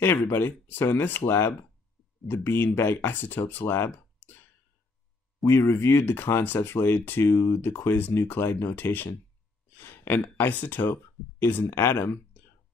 Hey everybody. So in this lab, the Beanbag Isotopes lab, we reviewed the concepts related to the quiz nuclide notation. An isotope is an atom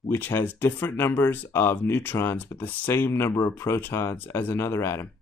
which has different numbers of neutrons but the same number of protons as another atom.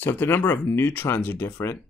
So if the number of neutrons are different,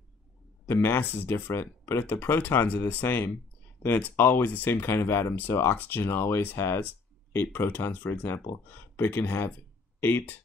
the mass is different, but if the protons are the same, then it's always the same kind of atom. So oxygen always has eight protons, for example, but it can have eight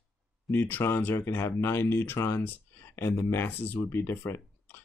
neutrons or it can have nine neutrons, and the masses would be different.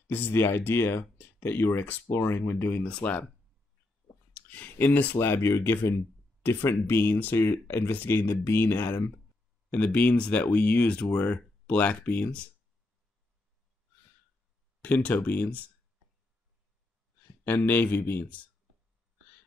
This is the idea that you were exploring when doing this lab. In this lab, you're given different beans, so you're investigating the bean atom, and the beans that we used were black beans, pinto beans, and navy beans.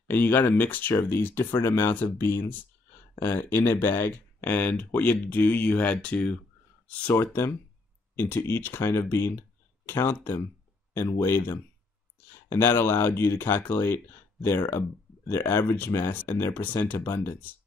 And you got a mixture of these different amounts of beans uh, in a bag. And what you had to do, you had to sort them into each kind of bean, count them, and weigh them. And that allowed you to calculate their, uh, their average mass and their percent abundance.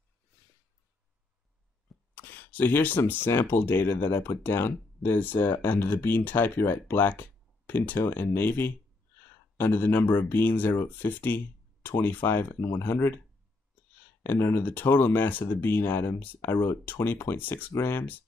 So here's some sample data that I put down. There's uh, under the bean type, you write black, pinto, and navy. Under the number of beans, I wrote 50, 25, and 100. And under the total mass of the bean atoms, I wrote 20.6 grams,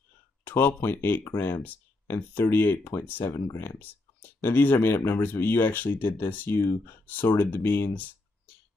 12.8 grams, and 38.7 grams. Now, these are made up numbers, but you actually did this. You sorted the beans,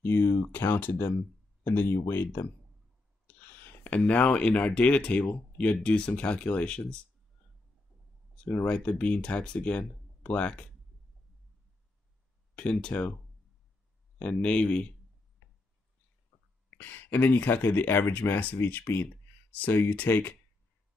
you counted them, and then you weighed them. And now in our data table, you had to do some calculations. So I'm going to write the bean types again black, pinto, and navy. And then you calculate the average mass of each bean. So you take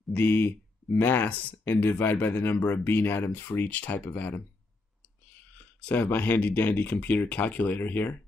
the mass and divide by the number of bean atoms for each type of atom. So I have my handy dandy computer calculator here.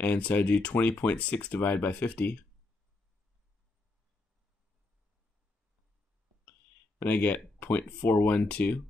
And so I do 20.6 divided by 50. And I get 0.412.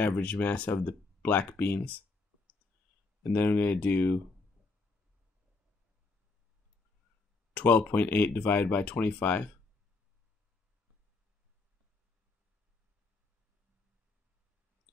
average mass of the black beans. And then I'm going to do 12.8 divided by 25.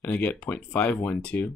And I get 0.512.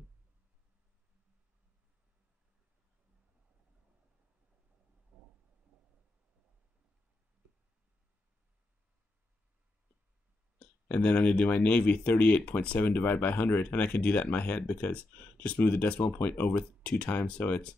and then I'm going to do my Navy 38.7 divided by 100, and I can do that in my head because just move the decimal point over two times, so it's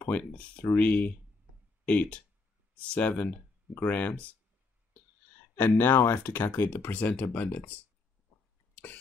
0.387 grams. And now I have to calculate the percent abundance.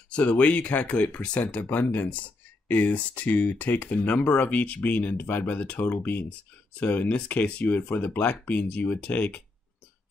So the way you calculate percent abundance is to take the number of each bean and divide by the total beans. So in this case, you would for the black beans you would take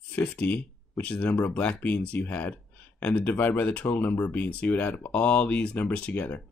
50, which is the number of black beans you had, and then divide by the total number of beans. So you would add all these numbers together.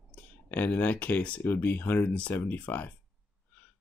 And in that case, it would be 175.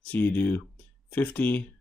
So you do 50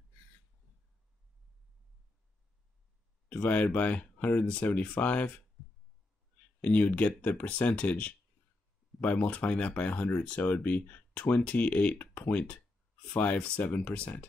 divided by 175, and you would get the percentage by multiplying that by 100. So it would be 28.57%.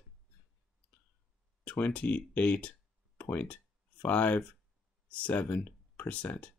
28.57% percent.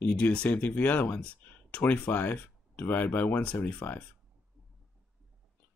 And you do the same thing for the other ones. 25 divided by 175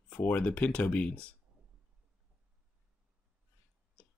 for the pinto beans.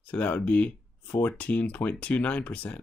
So that would be 14.29%.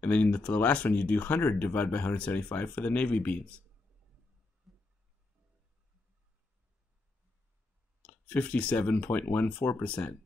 And then for the last one, you do 100 divided by 175 for the navy beans. 57.14%.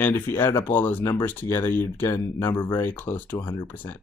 And if you added up all those numbers together, you'd get a number very close to 100%.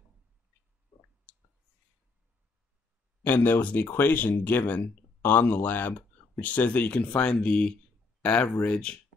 And there was an equation given on the lab which says that you can find the average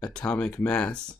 atomic mass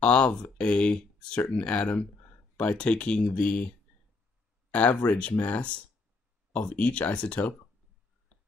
of a certain atom by taking the average mass of each isotope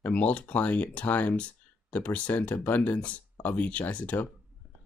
and multiplying it times the percent abundance of each isotope.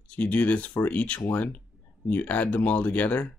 So you do this for each one and you add them all together.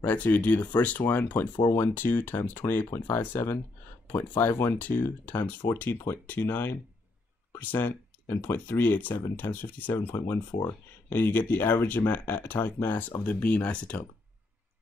Right, so you do the first one, 0.412 times 28.57, 0.512 times 14.29%, and 0.387 times 57.14, and you get the average atomic mass of the bean isotope.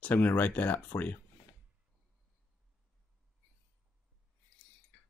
So I'm going to write that out for you.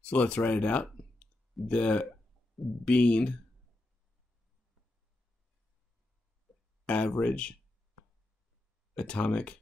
So let's write it out. The bean average atomic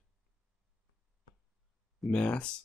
mass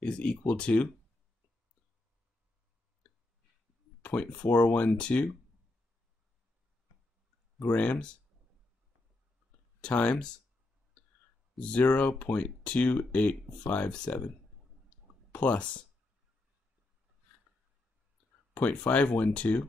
is equal to 0.412 grams times 0.2857 plus 0.512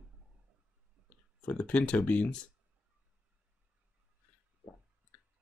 for the pinto beans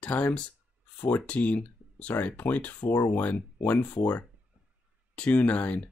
times 14 sorry 0.411429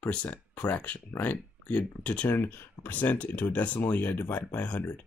percent fraction right? You, to turn a percent into a decimal you gotta divide by 100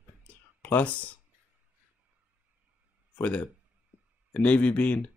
plus for the navy bean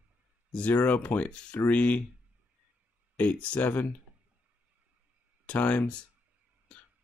0.387 times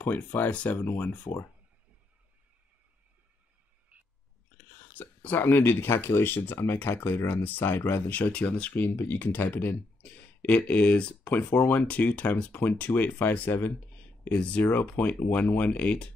0.5714. So, so I'm going to do the calculations on my calculator on the side rather than show it to you on the screen, but you can type it in. It is 0.412 times 0.2857 is 0.118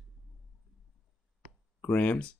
grams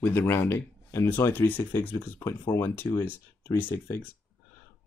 with the rounding. And it's only three sig figs because 0.412 is three sig figs.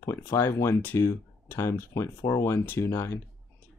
0.512 times 0.4129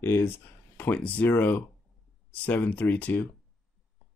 is 0.0732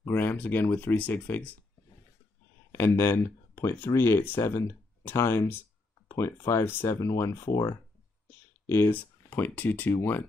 grams, again with three sig figs. And then 0.387 times 0.5714 is 0.221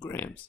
grams.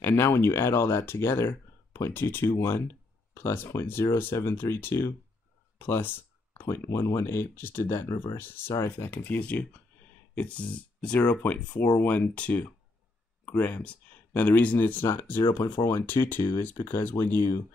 And now when you add all that together, 0.221 plus 0.0732 plus 0.118, just did that in reverse. Sorry if that confused you it's 0.412 grams. Now the reason it's not 0.4122 is because when you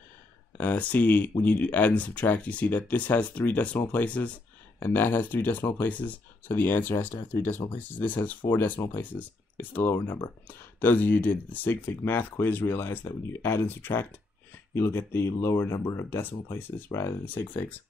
uh, see, when you add and subtract, you see that this has three decimal places and that has three decimal places. So the answer has to have three decimal places. This has four decimal places. It's the lower number. Those of you who did the Sig Fig math quiz realize that when you add and subtract, you look at the lower number of decimal places rather than Sig Figs.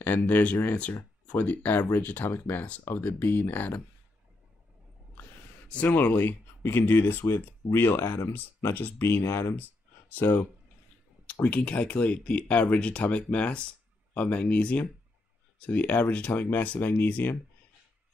And there's your answer for the average atomic mass of the bean atom. Similarly, we can do this with real atoms, not just bean atoms. So we can calculate the average atomic mass of magnesium. So the average atomic mass of magnesium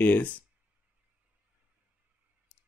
is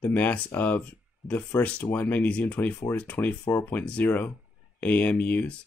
the mass of the first one, magnesium 24, is 24.0 AMUs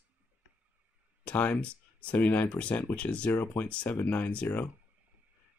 times 79%, which is 0.790.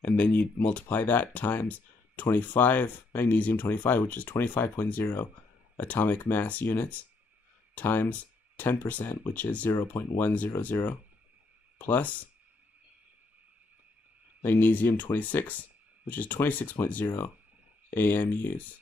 And then you multiply that times 25, magnesium 25, which is 25.0 atomic mass units, times 10%, which is 0.100, plus magnesium 26, which is 26.0 AMUs,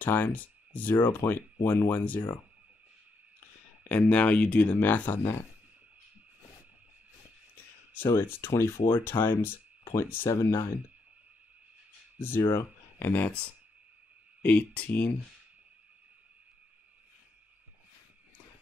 times 0.110. And now you do the math on that. So it's 24 times 0.790, and that's 18.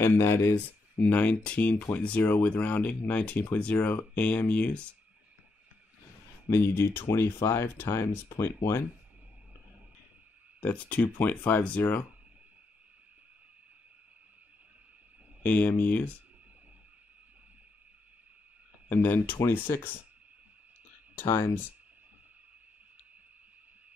And that is 19.0 with rounding, 19.0 AMUs. And then you do 25 times 0.1. That's 2.50 AMUs and then 26 times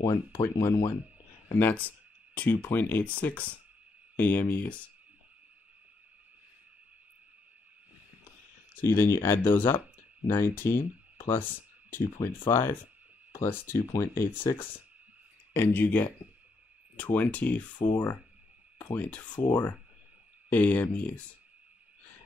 1.11 and that's 2.86 AMUs. So you, then you add those up 19 plus 2.5 plus 2.86 and you get 24.4 AMUs.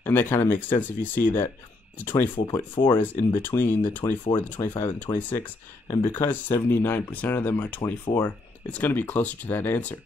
And that kind of makes sense if you see that the 24.4 is in between the 24, the 25, and the 26. And because 79% of them are 24, it's going to be closer to that answer.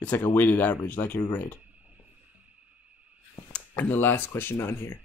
It's like a weighted average, like your grade. And the last question on here.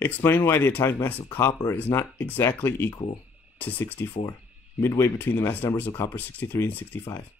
Explain why the atomic mass of copper is not exactly equal to 64, midway between the mass numbers of copper 63 and 65.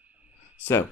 So,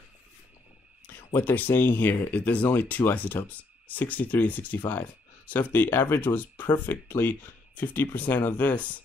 what they're saying here is there's only two isotopes, 63 and 65. So if the average was perfectly 50% of this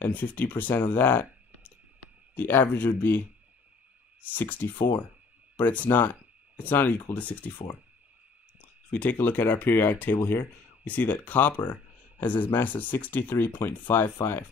and 50% of that, the average would be 64. But it's not. It's not equal to 64. If we take a look at our periodic table here, we see that copper has a mass of 63.55.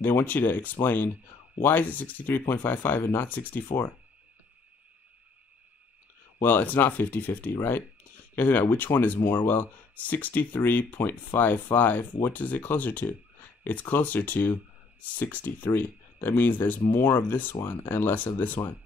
They want you to explain why is it 63.55 and not 64? Well, it's not 50-50, right? You about which one is more. Well, 63.55, what is it closer to? It's closer to 63. That means there's more of this one and less of this one.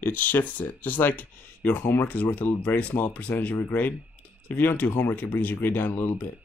It shifts it. Just like your homework is worth a very small percentage of your grade. So if you don't do homework, it brings your grade down a little bit.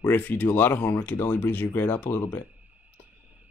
Where if you do a lot of homework, it only brings your grade up a little bit.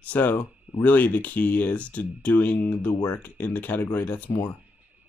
So really the key is to doing the work in the category that's more,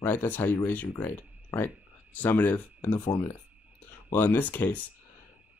right? That's how you raise your grade, right? Summative and the formative. Well, in this case,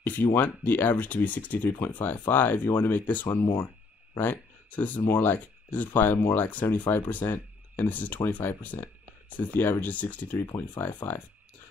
if you want the average to be 63.55, you want to make this one more, right? So this is more like, this is probably more like 75%, and this is 25%, since the average is 63.55.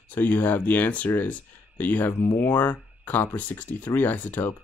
So you have, the answer is that you have more copper 63 isotope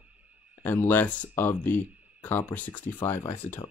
and less of the copper 65 isotope.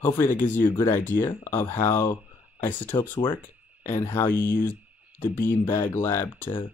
Hopefully that gives you a good idea of how isotopes work and how you use the beanbag lab to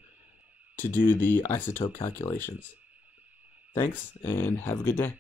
to do the isotope calculations. Thanks and have a good day.